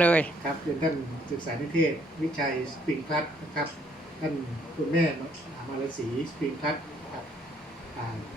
เลยครับเรียนท่านศึกษานิเทศ วิชัยสปริงพลัสนะครับ ท่านคุณแม่มาลศรีสปริงพลัสครับ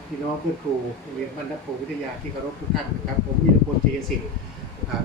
พี่น้องเพื่อนครูโรงเรียนบ้านทัพโพวิทยาที่เคารพทุกท่านนะครับ ผมมีรพลเจสิทธิ์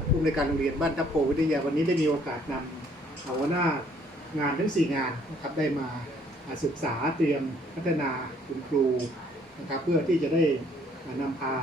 ผู้อำนวยการโรงเรียนบ้านทัพโพวิทยาวันนี้ได้มีโอกาสนำเอาหัวหน้างานทั้ง 4 งานนะครับได้มาศึกษาเตรียมพัฒนาคุณครูนะครับเพื่อที่จะได้นำพา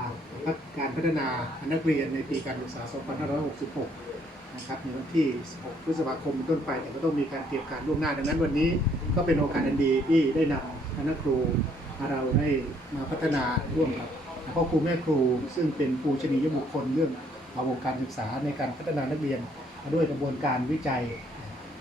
การพัฒนานักเรียนในปีการศึกษา 2566 นะครับในวันที่16พฤษภาคมเป็นต้นไปแต่ก็ต้องมีการเตรียมการล่วงหน้า ดังนั้นวันนี้ก็เป็นโอกาสอันดีที่ได้นำคณะครูเราได้มาพัฒนาร่วมกับพ่อครูแม่ครู ซึ่งเป็นปูชนียบุคคลเรื่องระบบการศึกษาในการพัฒนานักเรียน ด้วยกระบวนการวิจัย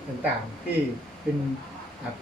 ต่างๆ ที่เป็นแบบ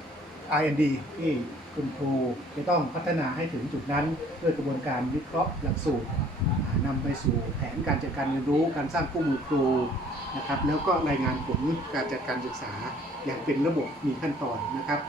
R&D ที่คุณครูจะต้องพัฒนาให้ถึงจุดนั้น ด้วยกระบวนการวิเคราะห์หลักสูตรนำไปสู่แผนการจัดการเรียนรู้การสร้างคู่มือครูนะครับแล้วก็รายงานผลการจัดการศึกษาอย่างเป็นระบบมีขั้นตอนนะครับ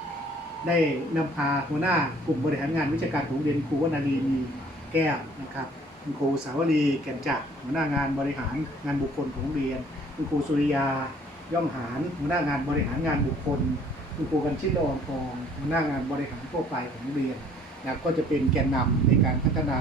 ได้นำพาหัวหน้ากลุ่มบริหารงานวิชาการของโรงเรียนครูวนารีมีแก้วนะครับคุณครูสาวรีแก่นจักรหัวหน้างานบริหารงานบุคคลของโรงเรียน คุณครูสุริยาย่อมหารหัวหน้างานบริหารงานบุคคล คุณครูกันชิดละอองทองหัวหน้างานบริหารทั่วไปของเรียนนะก็จะเป็นแกนนำในการพัฒนา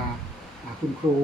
คุณครู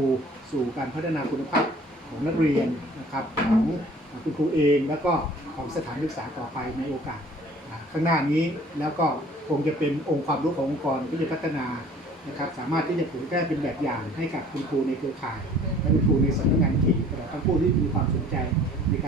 สู่การพัฒนาคุณภาพของนักเรียนนะครับของคุณครูเองแล้วก็ของสถานศึกษาต่อไปในโอกาสข้างหน้านี้แล้วก็คงจะเป็นองค์ความรู้ขององค์กรที่จะพัฒนานะครับสามารถที่จะเผยแพร่เป็นแบบอย่างให้กับคุณครูในเครือข่ายและคุณครูในสำนักงานเขตตลอดทั้งผู้ที่มีความสนใจ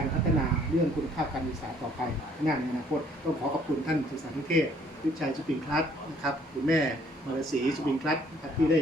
การพัฒนาเรื่องคุณภาพการศึกษาต่อไปข้างหน้าในอนาคตต้องขอขอบคุณท่านศึกษาธิเทศวิชัยสุปิงคลัสนะครับคุณแม่มาลศรีสุปิงคลัสนะครับที่ได้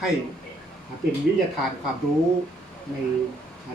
ให้เป็นวิทยาทานความรู้ใน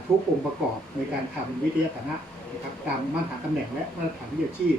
ทุกองค์ประกอบในการทำวิทยาฐานะนะครับตามมาตรฐานตำแหน่งและมาตรฐานวิชาชีพ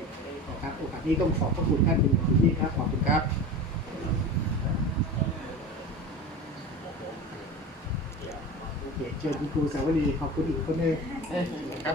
นะครับโอกาสนี้ต้องขอบพระคุณท่านเป็นอย่างสูงครับขอบคุณครับโอ เคเชิญคุณครูสาวรีขอบคุณอีกคนหนึงนะครับ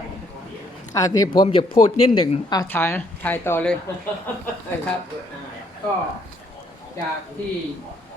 อันนี้ผมจะพูดนิดหนึ่งอะถ่ายนะถ่ายต่อเลยนะครับ ก็จากที่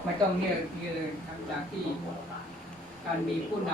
ไม่ต้องเรียกทีเลยครับจากที่การมีผู้น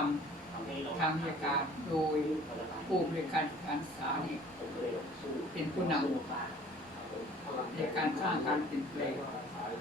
ำทางวิชาการโดยผู้บริการการศึกษาเนี่ยเป็นผู้นำในการสร้างการเปลี่ยนแปลง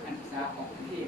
การศึกษาของประเทศ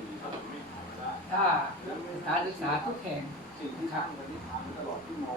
ถ้าสถานศึกษาทุกแห่ง นะครับ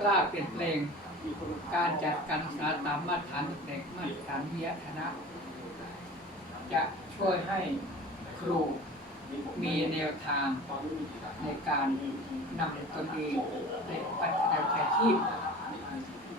กล้าเปลี่ยนแปลงการจัดการศึกษาตามมาตรฐานเด็กมาตรฐานวิทยาฐานะจะช่วยให้ครูมีแนวทางในการนำตนเองในพัฒนาวิชาชีพ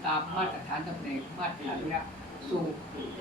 ตามมาตรฐานตำแหน่งมาตรฐานวิทยาสู่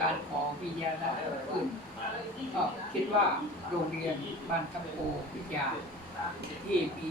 การขอวิทยาละขึ้นก็คิดว่าโรงเรียนบ้านทับโพวิทยาที่มี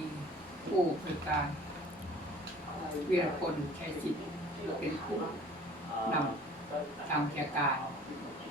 ผู้บริการเวียรพลชัยจิตเป็นผู้นำทางวิชาการ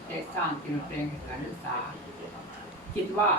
ได้สร้างเปลี่ยนแปลงการศึกษา คิดว่า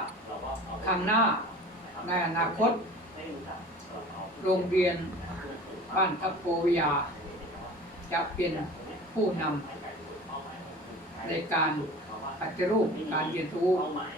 ข้างหน้าในอนาคต โรงเรียนบ้านทัพโปวิยา จะเป็นผู้นำในการปฏิรูปการเรียนรู้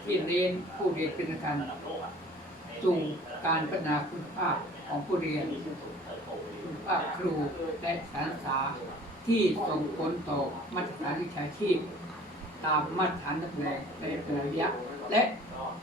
ที่เรียนผู้เรียนเป็นกั นสู่การพัฒนาคุณภาพของผู้เรียน คุณภาพครูและสถานศึกษาที่ส่งผลต่อมาตรฐานวิชาชีพ ตามมาตรฐานนักเรียนในระยะ และ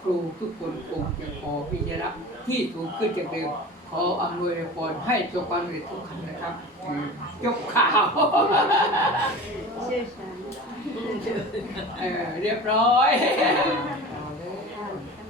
ครูทุกคนคงจะขอวิทยาที่สูงขึ้นจากเดิมขออำนวยพรให้จบความสำเร็จทุกขันนะครับอืมยกข่าวเชี่ยวชาญเออเรียบร้อย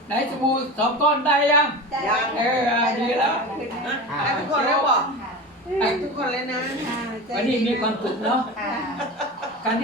ไหนสบู่สองก้อนได้ยัง ยังเออดีแล้วให้ทุกคนแล้วบอกให้ทุกคนเลยนะ วันนี้มีความสุขเนาะ ค่ะ การที่